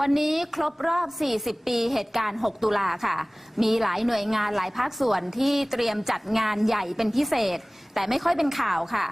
วันนี้ครบรอบ 40 ปีเหตุการณ์ 6 ตุลาค่ะ มีหลายหน่วยงานหลายภาคส่วนที่เตรียมจัดงานใหญ่เป็นพิเศษ แต่ไม่ค่อยเป็นข่าวค่ะ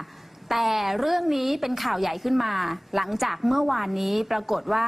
แต่เรื่องนี้เป็นข่าวใหญ่ขึ้นมา หลังจากเมื่อวานนี้ปรากฏว่า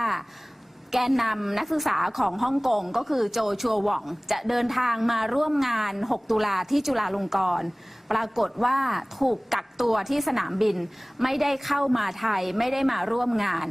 แกนนำนักศึกษาของฮ่องกงก็คือโจชัวหว่อง จะเดินทางมาร่วมงาน 6 ตุลาที่จุฬาลงกรณ์ปรากฏว่าถูกกักตัวที่สนามบิน ไม่ได้เข้ามาไทยไม่ได้มาร่วมงาน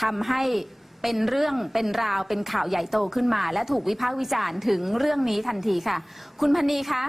ทำให้ เป็นเรื่องเป็นราวเป็นข่าวใหญ่โตขึ้นมา และถูกวิพากษ์วิจารณ์ถึงเรื่องนี้ทันทีค่ะ คุณพันนีคะ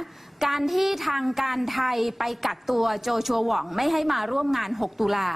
การที่ทางการไทยไปกักตัวโจชัวหว่องไม่ให้มาร่วมงาน 6 ตุลา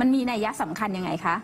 มันมีนัยยะสำคัญยังไงคะ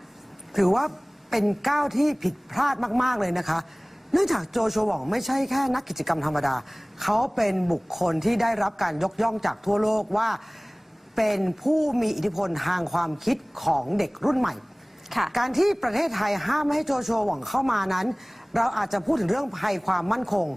ถือว่าเป็นก้าวที่ผิดพลาดมาก ๆ เลยนะคะ เนื่องจากโจโชหว่องไม่ใช่แค่นักกิจกรรมธรรมดา เขาเป็นบุคคลที่ได้รับการยกย่องจากทั่วโลกว่า เป็นผู้มีอิทธิพลทางความคิดของเด็กรุ่นใหม่ ค่ะการที่ประเทศไทยห้ามไม่ให้โจโชหว่องเข้ามานั้น เราอาจจะพูดถึงเรื่องภัยความมั่นคง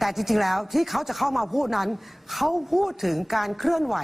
แต่จริงๆแล้วที่เขาจะเข้ามาพูดนั้น เขาพูดถึงการเคลื่อนไหว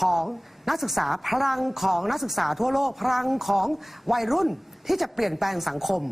ของนักศึกษาพลังของนักศึกษาทั่วโลกพลังของวัยรุ่นที่จะเปลี่ยนแปลงสังคม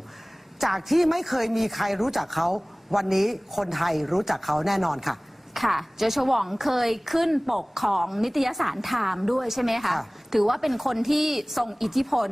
จากที่ไม่เคยมีใครรู้จักเขาวันนี้คนไทยรู้จักเขาแน่นอนค่ะ ค่ะโจชวองเคยขึ้นปกของนิตยสารไทม์ด้วยใช่ไหมคะค่ะ ถือว่าเป็นคนที่ทรงอิทธิพล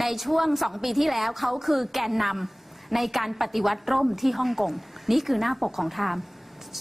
ในช่วงสองปีที่แล้วเขาคือแกนนำในการปฏิวัติร่มที่ฮ่องกงนี่คือหน้าปกของไทม์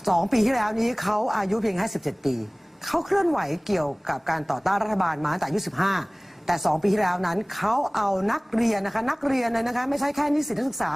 สองปีที่แล้วนี้เขาอายุเพียงแค่17 ปี เขาเคลื่อนไหวเกี่ยวกับการต่อต้านรัฐบาลมาตั้งแต่อายุ 15 แต่ 2 ปีที่แล้วนั้นเขาเอานักเรียนนะคะ นักเรียนเลยนะคะ ไม่ใช่แค่นิสิตนักศึกษา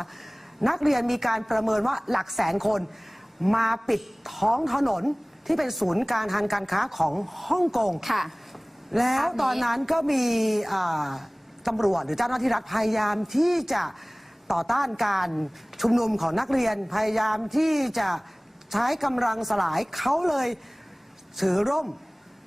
นักเรียนมีการประเมินว่าหลักแสนคน มาปิดท้องถนนที่เป็นศูนย์การทางการค้าของฮ่องกง ค่ะ แล้วภาพนี้ตอนนั้นก็มีอ่าตำรวจหรือเจ้าหน้าที่รัฐพยายามที่จะต่อต้านการชุมนุมของนักเรียน พยายามที่จะใช้กำลังสลายเขาเลยถือร่ม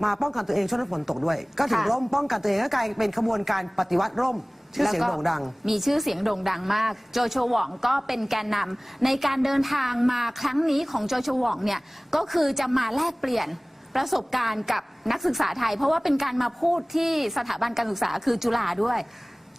มาป้องกันตัวเองช่วงนั้นฝนตกด้วย ก็ถือค่ะ ร่มป้องกันตัวเองก็กลายเป็นขบวนการปฏิวัติร่ม ชื่อเสียงแล้วก็โด่งดัง มีชื่อเสียงโด่งดังมาก โจโชวองก็เป็นแกนนำในการเดินทางมาครั้งนี้ของโจโชวองเนี่ยก็คือจะมาแลกเปลี่ยนประสบการณ์กับนักศึกษาไทย เพราะว่าเป็นการมาพูดที่สถาบันการศึกษาคือจุฬาด้วย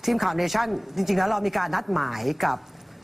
ทีมข่าวเนชั่น จริง ๆ แล้วเรามีการนัดหมายกับ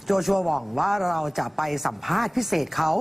โจชัวหว่องว่าเราจะไปสัมภาษณ์พิเศษเขา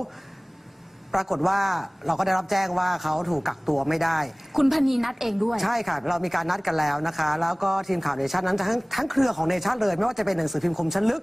ปรากฏว่าเราก็ได้รับแจ้งว่าเขาถูกกักตัวไม่ได้ คุณพนีนัดเองด้วย ใช่ค่ะ เรามีการนัดกันแล้วนะคะ แล้วก็ทีมข่าวเนชั่นนั้นทั้งทั้งเครือของเนชั่นเลย ไม่ว่าจะเป็นหนังสือพิมพ์คมชั้นลึก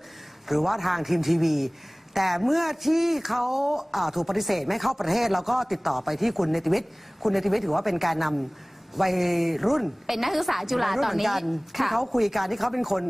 หรือว่าทางทีมทีวี แต่เมื่อที่เขาอ่าถูกปฏิเสธไม่เข้าประเทศเราก็ติดต่อไปที่คุณเนติวิทย์คุณเนติวิทย์ถือว่าเป็นการนำวัยรุ่น เป็นนักศึกษาจุฬาวัยรุ่ตอนเหมืนี้กัที่ค่ะเขาคุยกันที่เขาเป็นคน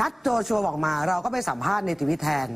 นัดโจชัวบอกมา เราก็ไปสัมภาษณ์เนติวิทย์แทน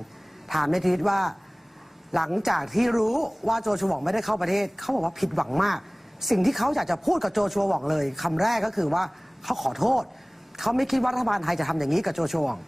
ถามเนติวิทย์ว่า หลังจากที่รู้ว่าโจชัวหว่องไม่ได้เข้าประเทศ เขาบอกว่าผิดหวังมาก สิ่งที่เขาอยากจะพูดกับโจชัวหว่องเลยคำแรกก็คือว่าเขาขอโทษ เขาไม่คิดว่ารัฐบาลไทยจะทำอย่างนี้กับโจชัวหว่อง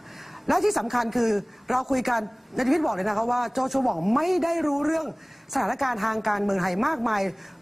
และที่สำคัญคือเราคุยกันนายพิทบอกเลยนะครับว่าโจชัวหว่องไม่ได้รู้เรื่องสถานการณ์ทางการเมืองไทยมากมาย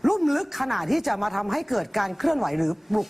ลุ่มลึกขนาดที่จะมาทำให้เกิดการเคลื่อนไหวหรือปลุก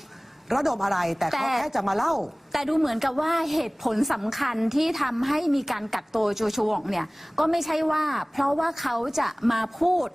ระดมอะไรแต่เขาแต่ แค่จะมาเล่า แต่ดูเหมือนกับว่าเหตุผลสำคัญที่ทำให้มีการกักตัวโจโชวองเนี่ยก็ไม่ใช่ว่า เพราะว่าเขาจะมาพูด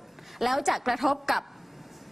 แล้วจะกระทบกับ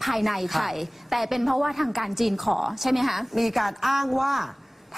ภายในไทย แต่เป็นเพราะว่าทางการจีนขอใช่ไหมคะ มีการอ้างว่า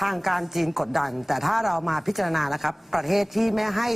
ทางการจีนกดดัน แต่ถ้าเรามาพิจารณานะครับ ประเทศที่ไม่ให้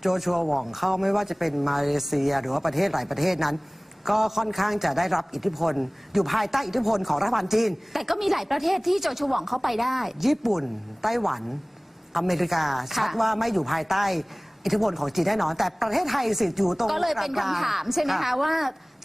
โจชัวหว่องเข้าไม่ว่าจะเป็นมาเลเซีย หรือว่าประเทศหลายประเทศนั้น ก็ค่อนข้างจะได้รับอิทธิพล อยู่ภายใต้อิทธิพลของรัฐบาลจีน แต่ก็มีหลายประเทศที่โจโชวองเข้าไปได้ ญี่ปุ่น ไต้หวัน อเมริกาชัดว่าไม่อยู่ภายใต้อิทธิพลของจีนแน่นอน แต่ประเทศไทยสิอยู่ตรงก็เลยเป็นกลงคำๆถามใช่ไหมคะว่า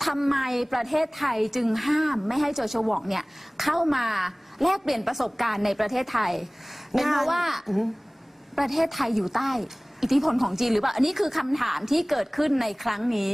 ทำไมประเทศไทยจึงห้ามไม่ให้โจโชวองเนี่ยเข้ามาแลกเปลี่ยนประสบการณ์ในประเทศไทย เป็นเพราะว่าประเทศไทยอยู่ใต้อิทธิพลของจีนหรือเปล่า อันนี้คือคำถามที่เกิดขึ้นในครั้งนี้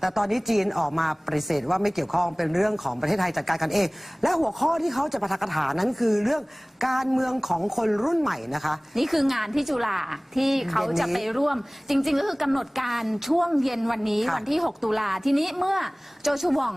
แต่ตอนนี้จีนออกมาปฏิเสธว่าไม่เกี่ยวข้องเป็นเรื่องของประเทศไทยจัดการกันเอง และหัวข้อที่เขาจะปาฐกถานั้นคือเรื่องการเมืองของคนรุ่นใหม่นะคะ นี่คืองานที่จุฬาที่เขาจะไปร่วม จริง ๆ ก็คือกำหนดการช่วงเย็นวันนี้ครับวันที่ 6 ตุลาทีนี้เมื่อโจโชวอง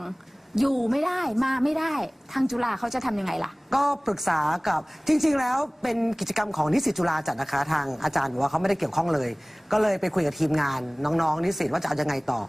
อยู่ไม่ได้มาไม่ได้ทางจุฬาเขาจะทำยังไงล่ะ ก็ปรึกษากับจริง ๆ แล้วเป็นกิจกรรมของนิสิตจุฬาจัดนะคะ ทางอาจารย์บอกว่าเขาไม่ได้เกี่ยวข้องเลย ก็เลยไปคุยกับทีมงานน้องๆนิสิตว่าจะเอายังไงต่อ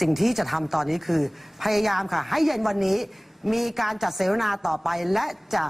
สิ่งที่จะทำตอนนี้คือพยายามค่ะ ให้เย็นวันนี้มีการจัดเสวนาต่อไป และจะ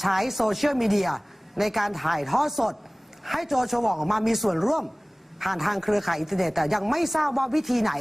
ใช้โซเชียลมีเดียในการถ่ายทอดสด ให้โจโชวองออกมามีส่วนร่วม ผ่านทางเครือข่ายอินเทอร์เน็ตแต่ยังไม่ทราบว่าวิธีไหน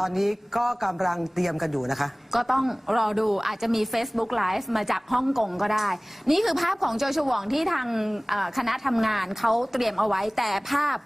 ตอนนี้ก็กำลังเตรียมกันอยู่นะคะ ก็ต้องรอดูอาจจะมี Facebook Live มาจากฮ่องกงก็ได้ นี่คือภาพของโจชวองที่ทางเอ่อคณะทำงานเขาเตรียมเอาไว้แต่ภาพ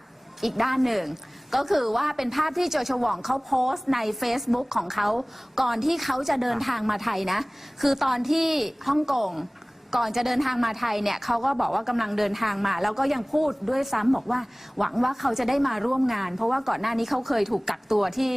อีกด้านหนึ่ง ก็คือว่าเป็นภาพที่โจชวองเขาโพสต์ใน Facebook ของเขาก่อนที่เขาจะเดินทางมาไทยนะ คือตอนที่ฮ่องกงก่อนจะเดินทางมาไทยเนี่ยเขาก็บอกว่ากำลังเดินทางมา แล้วก็ยังพูดด้วยซ้ำบอกว่า หวังว่าเขาจะได้มาร่วมงาน เพราะว่าก่อนหน้านี้เขาเคยถูกกักตัวที่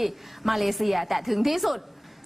มาเลเซีย แต่ถึงที่สุด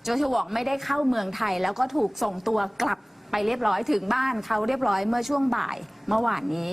โจชวองไม่ได้เข้าเมืองไทย แล้วก็ถูกส่งตัวกลับไปเรียบร้อยถึงบ้านเขาเรียบร้อยเมื่อช่วงบ่ายเมื่อวานนี้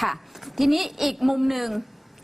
ค่ะ ทีนี้อีกมุมหนึ่ง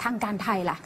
ทางการไทยล่ะ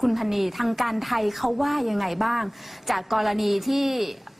คุณพันนีทางการไทยเขาว่ายังไงบ้าง จากกรณีที่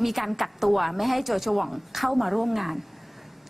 มีการกักตัวไม่ให้โจชวองเข้ามาร่วมงาน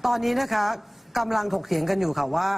ตอนนี้นะคะกำลังถกเถียงกันอยู่ค่ะว่า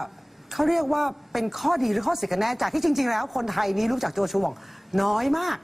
เขาเรียกว่าเป็นข้อดีหรือข้อเสียกันแน่จากที่จริง ๆ แล้วคนไทยนี้รู้จักโจชว่องน้อยมาก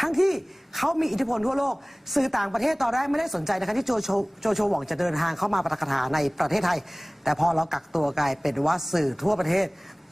ทั้งที่เขามีอิทธิพลทั่วโลก สื่อต่างประเทศตอนแรกไม่ได้สนใจนะคะที่โจโชโจโชหว่องจะเดินทางเข้ามาประกาศในประเทศไทย แต่พอเรากักตัวกลายเป็นว่าสื่อทั่วประเทศ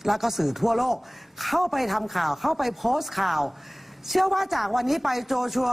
แล้วก็สื่อทั่วโลก เข้าไปทำข่าวเข้าไปโพสต์ข่าว เชื่อว่าจากวันนี้ไปโจชัว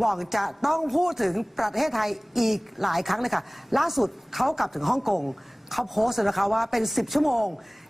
หว่องจะต้องพูดถึงประเทศไทยอีกหลายครั้งเลยค่ะ ล่าสุดเขากลับถึงฮ่องกงเขาโพสต์นะคะว่าเป็น 10 ชั่วโมง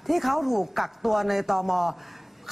ที่เขาถูกกักตัวในตอม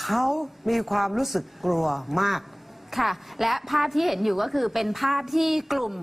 เขามีความรู้สึกกลัวมาก ค่ะ และภาพที่เห็นอยู่ก็คือเป็นภาพที่กลุ่ม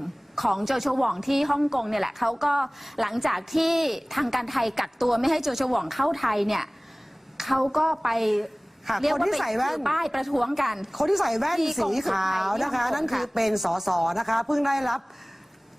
ของโจโฉหว่องที่ฮ่องกงเนี่ยแหละเขาก็หลังจากที่ทางการไทยกักตัวไม่ให้โจโฉหว่องเข้าไทยเนี่ย เขาก็ไปค่ะเรียกคนว่าที่ไปใส่แว่น ถือป้ายประท้วงกัน คนที่ใส่แว่นที่กสีงสุลขาวไทยที่นะคะฮ่องกงนั่นคือค่ะ เป็นสสนะคะเพิ่งได้รับ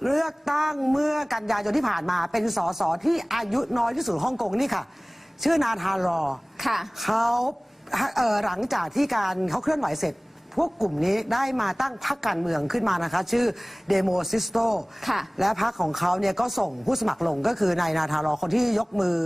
เลือกตั้งเมื่อกันยายนที่ผ่านมา เป็นสสที่อายุน้อยที่สุดของฮ่องกงนี่ค่ะ ชื่อนาธารอ ค่ะ เขาเอ่อหลังจากที่การเขาเคลื่อนไหวเสร็จ พวกกลุ่มนี้ได้มาตั้งพรรคการเมืองขึ้นมานะคะ ชื่อเดโมซิสโตค่ะและพรรคของเขาเนี่ยก็ส่งผู้สมัครลงก็คือนายนาธารอคนที่ยกมือ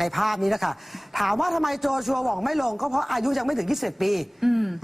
ในภาพนี้นะคะถามว่าทำไมโจชัวหว่องไม่ลงก็เพราะอายุยังไม่ถึง21ปี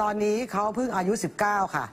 ตอนนี้เขาเพิ่งอายุ 19 ค่ะ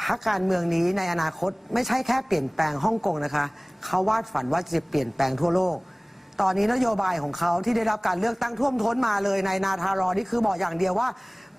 พรรคการเมืองนี้ในอนาคตไม่ใช่แค่เปลี่ยนแปลงฮ่องกงนะคะเขาวาดฝันว่าจะเปลี่ยนแปลงทั่วโลก ตอนนี้นโยบายของเขาที่ได้รับการเลือกตั้งท่วมท้นมาเลยในนาธารอนี่คือบอกอย่างเดียวว่า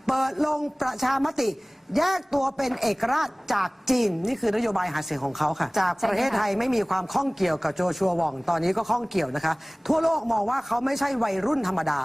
เปิดลงประชามติ แยกตัวเป็นเอกราชจากจีน นี่คือนโยบายหาเสียงของเขาค่ะ จากประเทศไทยไม่มีความข้องเกี่ยวกับโจชัวหว่อง ตอนนี้ก็ข้องเกี่ยวนะคะ ทั่วโลกมองว่าเขาไม่ใช่วัยรุ่นธรรมดา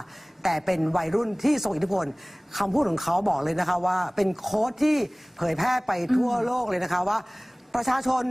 แต่เป็นวัยรุ่นที่ทรงอิทธิพลคำพูดของเขาบอกเลยนะคะว่า เป็นโค้ดที่เผยแพร่ไปทั่วโลกเลยนะคะว่า ประชาชน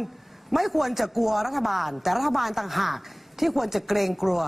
ไม่ควรจะกลัวรัฐบาล แต่รัฐบาลต่างหากที่ควรจะเกรงกลัว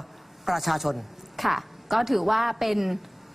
ประชาชนค่ะ ก็ถือว่าเป็น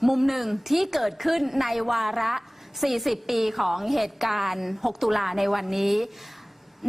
มุมหนึ่งที่เกิดขึ้นในวาระ 40 ปีของเหตุการณ์ 6 ตุลาในวันนี้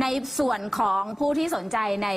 ในส่วนของผู้ที่สนใจใน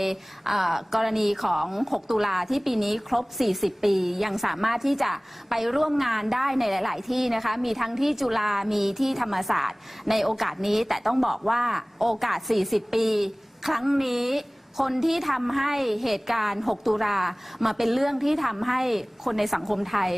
กรณีของ 6 ตุลาที่ปีนี้ครบ 40 ปี ยังสามารถที่จะไปร่วมงานได้ในหลาย ๆ ที่นะคะ มีทั้งที่จุฬามีที่ธรรมศาสตร์ ในโอกาสนี้แต่ต้องบอกว่าโอกาส 40 ปี ครั้งนี้คนที่ทำให้เหตุการณ์ 6 ตุลามาเป็นเรื่องที่ทำให้คนในสังคมไทย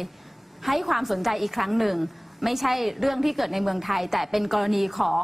ให้ความสนใจอีกครั้งหนึ่ง ไม่ใช่เรื่องที่เกิดในเมืองไทย แต่เป็นกรณีของ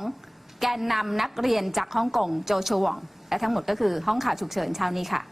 แกนนำนักเรียนจากฮ่องกงโจชวองและทั้งหมดก็คือห้องข่าวฉุกเฉินเช้านี้ค่ะ